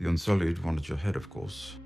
The Unsullied wanted your head, of course.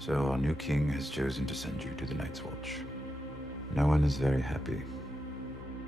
So our new king has chosen to send you to the Night's Watch. No one is very happy.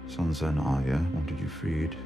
Sansa and Arya wanted you freed.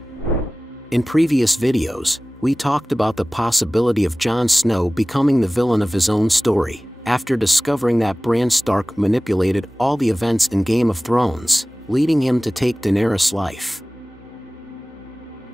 In previous videos, we talked about the possibility of Jon Snow becoming the villain of his own story, after discovering that Bran Stark manipulated all the events in Game of Thrones, leading him to take Daenerys' life.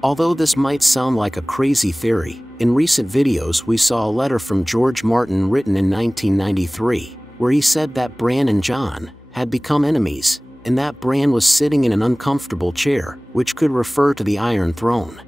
Although this might sound like a crazy theory, in recent videos we saw a letter from George Martin written in 1993, where he said that Bran and Jon had become enemies, and that Bran was sitting in an uncomfortable chair, which could refer to the Iron Throne.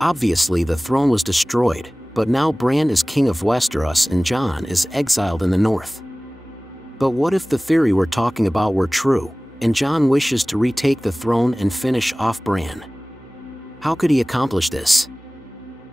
Obviously the throne was destroyed, but now Bran is king of Westeros and Jon is exiled in the north. But what if the theory we're talking about were true, and Jon wishes to retake the throne and finish off Bran. How could he accomplish this?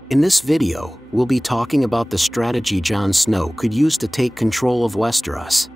In this video, we'll be talking about the strategy Jon Snow could use to take control of Westeros.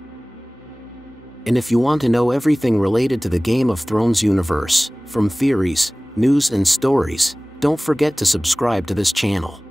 And if you want to know everything related to the Game of Thrones universe, from theories, news and stories, don't forget to subscribe to this channel.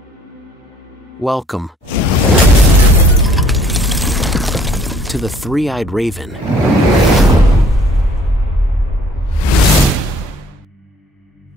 Welcome to the Three-Eyed Raven.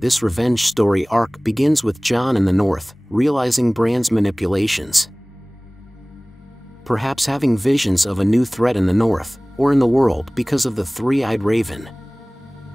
This revenge story arc begins with Jon in the north, realizing Bran's manipulations. Perhaps having visions of a new threat in the north, or in the world because of the three-eyed raven.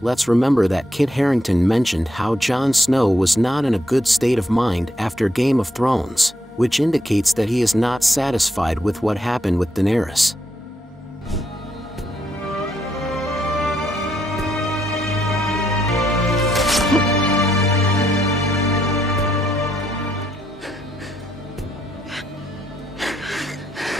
Let's remember that Kit Harington mentioned how Jon Snow was not in a good state of mind after Game of Thrones, which indicates that he is not satisfied with what happened with Daenerys.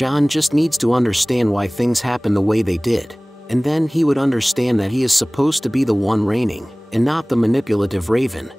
Jon just needs to understand why things happen the way they did, and then he would understand that he is supposed to be the one reigning, and not the manipulative raven.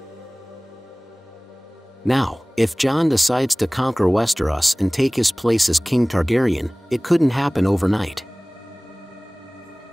Now, if Jon decides to conquer Westeros and take his place as King Targaryen, it couldn't happen overnight.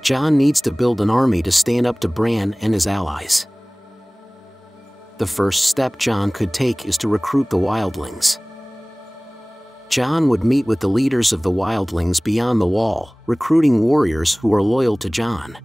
Jon needs to build an army to stand up to Bran and his allies. The first step Jon could take is to recruit the wildlings. Jon would meet with the leaders of the wildlings beyond the wall, recruiting warriors who are loyal to Jon.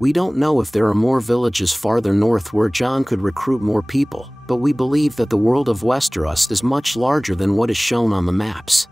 We don't know if there are more villages farther north where Jon could recruit more people, but we believe that the world of Westeros is much larger than what is shown on the maps.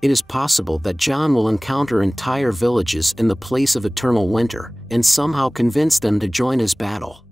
It is possible that Jon will encounter entire villages in the place of eternal winter and somehow convince them to join his battle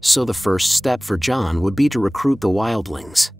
so the first step for Jon would be to recruit the wildlings.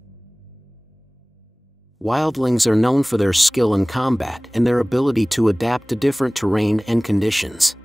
Wildlings are known for their skill in combat and their ability to adapt to different terrain and conditions.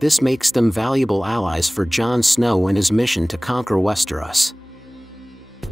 This makes them valuable allies for Jon Snow in his mission to conquer Westeros.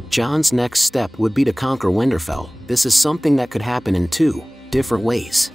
Jon's next step would be to conquer Winterfell. This is something that could happen in two different ways.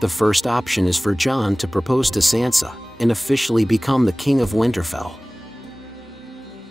The first option is for Jon to propose to Sansa, and officially become the king of Winterfell.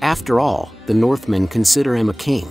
After all, the Northmen consider him a king.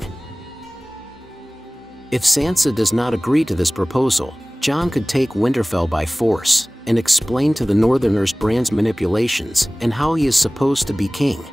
If Sansa does not agree to this proposal, Jon could take Winterfell by force and explain to the Northerners Bran's manipulations and how he is supposed to be king.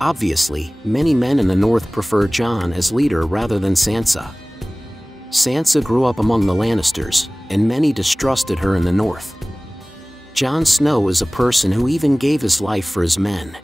Obviously, many men in the North prefer Jon as leader rather than Sansa. Sansa grew up among the Lannisters, and many distrusted her in the North. Jon Snow is a person who even gave his life for his men.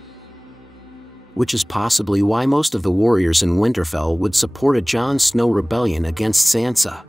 Which is possibly why most of the warriors in Winterfell would support a Jon Snow rebellion against Sansa.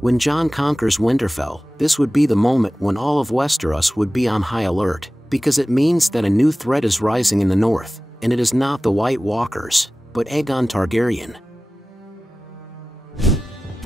When Jon conquers Winterfell, this would be the moment when all of Westeros would be on high alert, because it means that a new threat is rising in the north, and it is not the White Walkers, but Aegon Targaryen.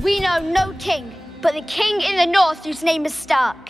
We know no king but the king in the north whose name is Stark.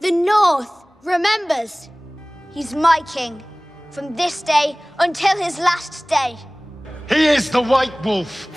The north remembers. He's my king, from this day until his last day. He is the White Wolf,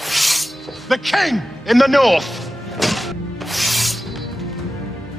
the king in the north.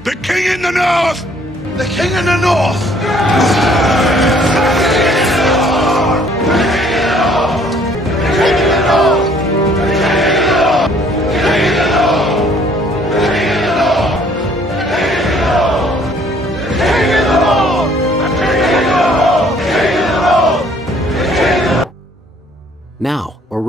The king in the north! The king in the north!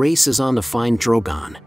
Race is on to find Drogon.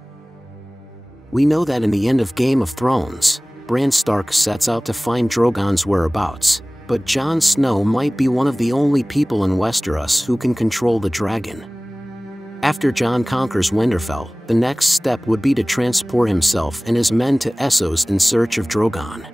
We know that in the end of Game of Thrones, Bran Stark sets out to find Drogon's whereabouts, but Jon Snow might be one of the only people in Westeros who can control the dragon. After Jon conquers Winterfell, the next step would be to transport himself and his men to Essos in search of Drogon.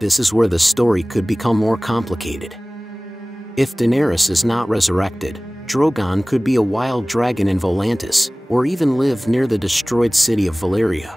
This is where the story could become more complicated. If Daenerys is not resurrected, Drogon could be a wild dragon in Volantis, or even live near the destroyed city of Valyria.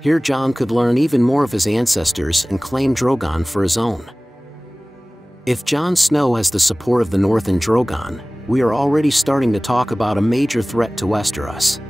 Here Jon could learn even more of his ancestors and claim Drogon for his own. If Jon Snow has the support of the North and Drogon, we are already starting to talk about a major threat to Westeros.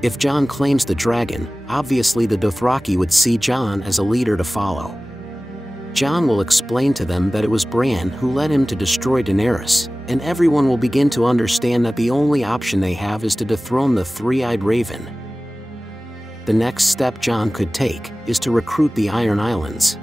If Jon claims the dragon, obviously the Dothraki would see Jon as a leader to follow. Jon will explain to them that it was Bran who led him to destroy Daenerys, and everyone will begin to understand that the only option they have is to dethrone the Three-Eyed Raven. The next step Jon could take is to recruit the Iron Islands,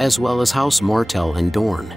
as well as House Martell and Dorne.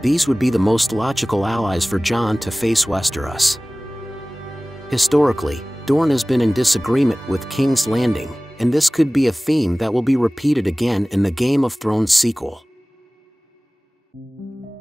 These would be the most logical allies for Jon to face Westeros. Historically, Dorne has been in disagreement with King's Landing, and this could be a theme that will be repeated again in the Game of Thrones sequel.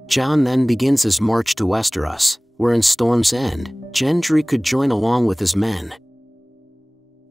Jon then begins his march to Westeros, where in Storm's End, Gendry could join along with his men.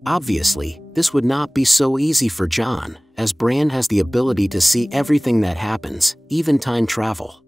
Obviously, this would not be so easy for Jon, as Bran has the ability to see everything that happens, even time travel.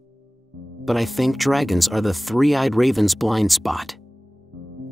But I think dragons are the three-eyed raven's blind spot.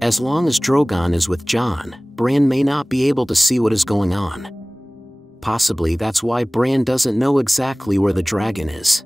As long as Drogon is with Jon, Bran may not be able to see what is going on. Possibly that's why Bran doesn't know exactly where the dragon is.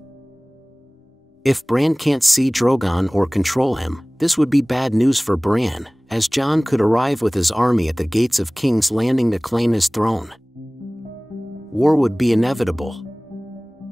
If Bran can't see Drogon or control him, this would be bad news for Bran, as Jon could arrive with his army at the gates of King's Landing to claim his throne. War would be inevitable.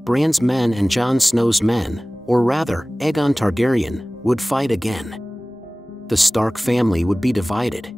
Bran's men and Jon Snow's men, or rather, Aegon Targaryen, would fight again. The Stark family would be divided.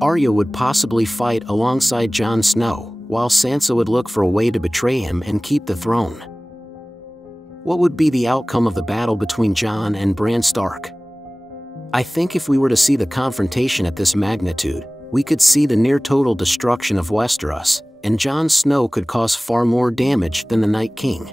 Arya would possibly fight alongside Jon Snow, while Sansa would look for a way to betray him and keep the throne. What would be the outcome of the battle between Jon and Bran Stark? I think if we were to see the confrontation at this magnitude, we could see the near total destruction of Westeros, and Jon Snow could cause far more damage than the Night King.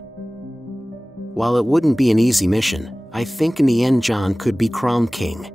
While it wouldn't be an easy mission, I think in the end Jon could be crowned king.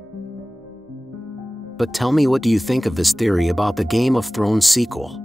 But tell me what do you think of this theory about the Game of Thrones sequel?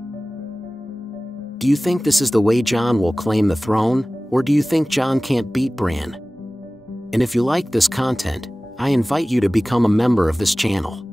Do you think this is the way Jon will claim the throne, or do you think Jon can't beat Bran? And if you like this content, I invite you to become a member of this channel.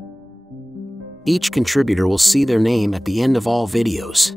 Each contributor will see their name at the end of all videos.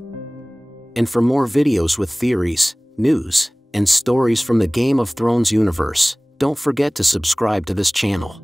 And for more videos with theories, news, and stories from the Game of Thrones universe, don't forget to subscribe to this channel.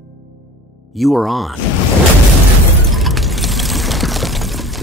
You are on.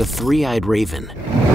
The Three-Eyed Raven